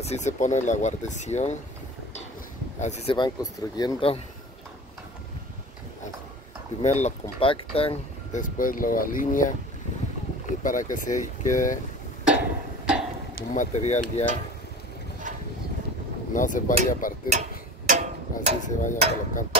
Así se pone la guarnición. Así se van construyendo. Primero lo compactan, después lo alinean y para que se quede un material ya no se vaya a partir, así se vaya colocando.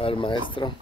al maestro.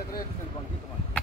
El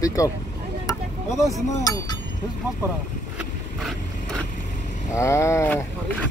pico. No, no, eso no, es más para, Ah, para este.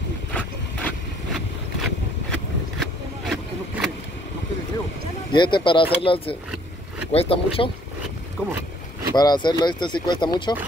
Que no quede, no quede feo. ¿y este para hacerlo cuesta mucho? ¿Cómo? Para hacerlo este sí cuesta mucho. Se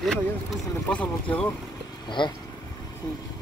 queda, ya después se le pasa al volteador. Ajá. Sí.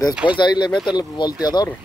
Después ahí le mete el volteador.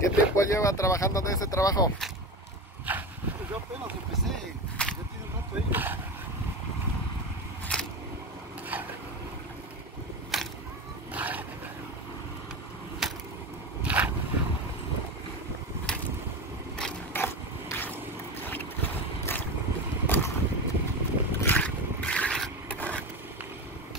¿Qué tiempo lleva trabajando en ese trabajo?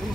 Ya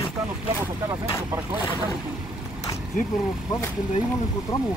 no están los clavos acá al centro para que vayas sacando tu... Sí, pero vamos, que el de ahí no lo encontramos.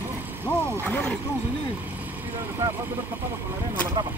¿no? No, ya lo buscamos allí. Sí, debe de estar, vas a ver tapado con la arena o la grava.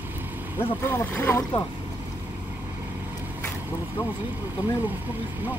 Esa pega la pusieron ahorita. Lo buscamos ahí, pero también lo buscó, dice no.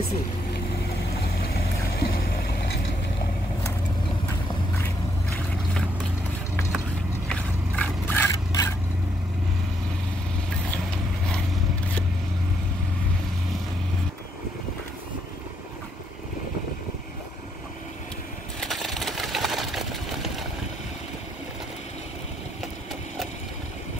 Ese.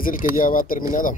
Es el que ya va terminado.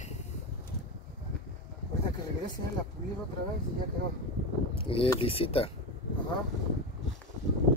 Ahorita que regrese a la pulir otra vez y ya quedó. Y licita. Ajá.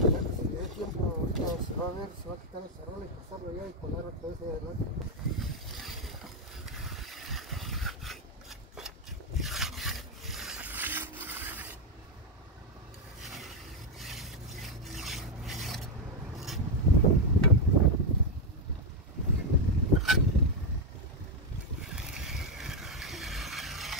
Ya que Si le dé tiempo, ahorita se va a ver, se va a quitar esa rola y pasarlo allá y poner otra vez ahí adelante.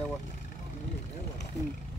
Agua que sobra en la pipa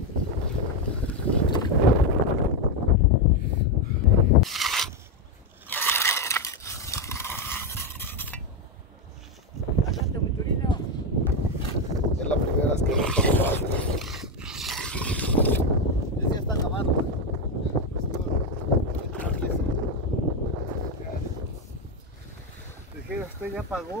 Ese ya está ya pagó.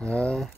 Ah,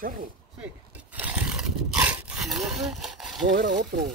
Charro. No, era otro.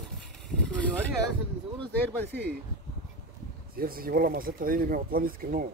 Lo llevaría, seguro es de él, va a decir. Si él se llevó la maceta de ahí de Megatlán, dice que no.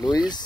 Luis